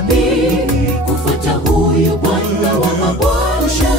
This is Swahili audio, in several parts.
mangapi kufuata huyu Bwana wa mabosha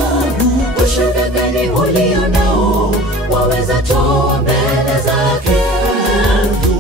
Ushuhuda gani ulio nao waweza toa mbele zake?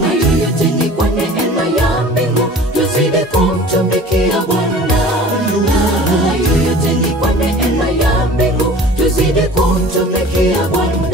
Hayo ni kwa neema ya mbingu, tuzidi kumtumikia Bwana. Hayo ni kwa neema ya mbingu, tuzidi kumtumikia Bwana.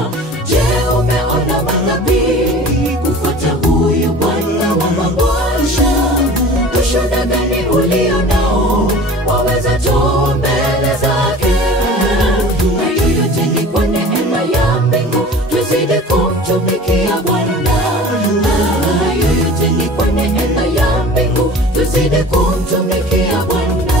Tuzidi kumtumikia Bwana.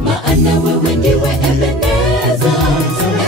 Maana wewe ndiwe Ebeneza,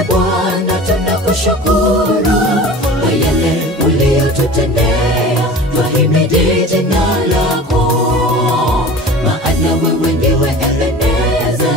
e Bwana, tunakushukuru kwa yale uliyotutendea, twahimidi jina lako. Maana wewe ndiwe Ebeneza,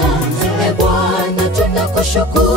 e Bwana, tunakushukuru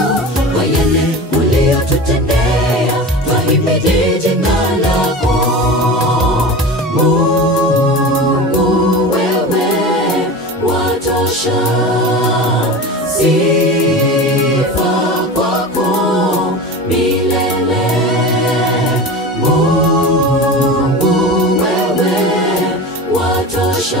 watosha,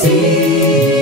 sifa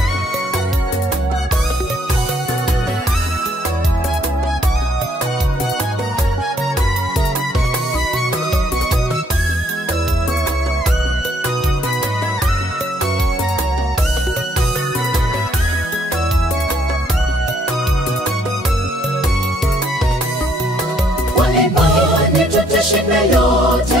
tutashinda yote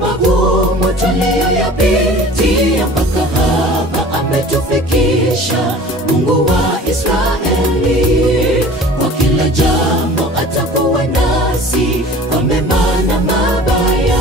magumu tuliyoyapitia, mpaka hapa ametufikisha Mungu wa Israeli. Kwa kila jambo atakuwa nasi, kwa mema na mabaya.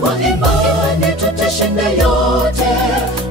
Kwa imani tutashinda yote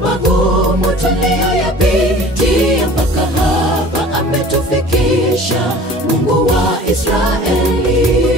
magumu tuliyoyapitia, mpaka hapa ametufikisha Mungu wa Israeli.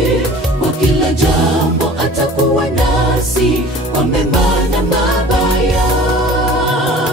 Atakuwa nasi, kwa mema na mabaya.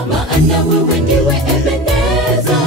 Maana wewe ndiwe Ebeneza,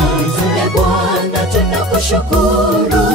e Bwana, tunakushukuru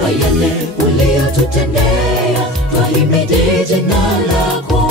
kwa yale uliyotutendea, twahimidi jina lako.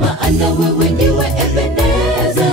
Maana wewe ndiwe Ebeneza,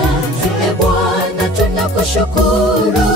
e Bwana, tunakushukuru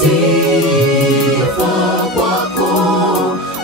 sifa kwako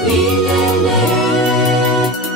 milele.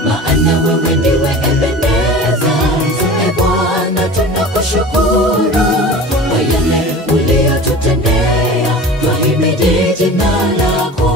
Maana wewe ndiwe Ebeneza, e Bwana, tunakushukuru kwa yale uliyotutendea, twahimidi jina lako.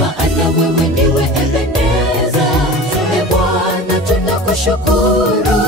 Maana wewe ndiwe Ebeneza, e Bwana, tunakushukuru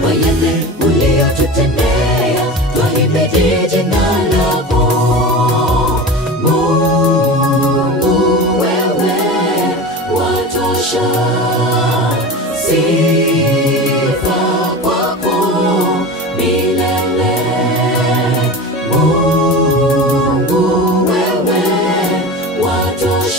kwa yale uliyotutendea, twahimidi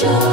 wewe watosha, sifa